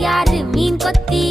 யாரு? மீன் கொத்தி.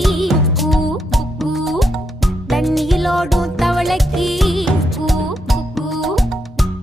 தண்ணியிலோடும் தவளைக்கு.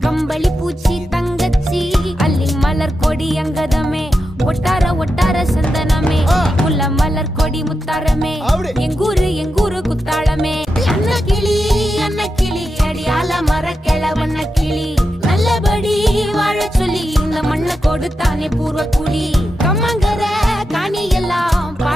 கம்பளி பூச்சி தங்கச்சி. அள்ளி மலர் கொடி அங்கதமே. ஒட்டார ஒட்டார சந்தனமே. முல்ல மலர் கொடி முத்தாரமே. எங்கூரு எங்கூரு குத்தாளமே. அன்ன கிளி அன்ன கிளி அடியால மர கிளவண்ண கிளி நல்லபடி வாழ சொல்லி இந்த மண்ணை கொடுத்தானே பூர்வ கூலி கம்மங்கரை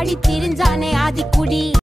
Bitlerin zane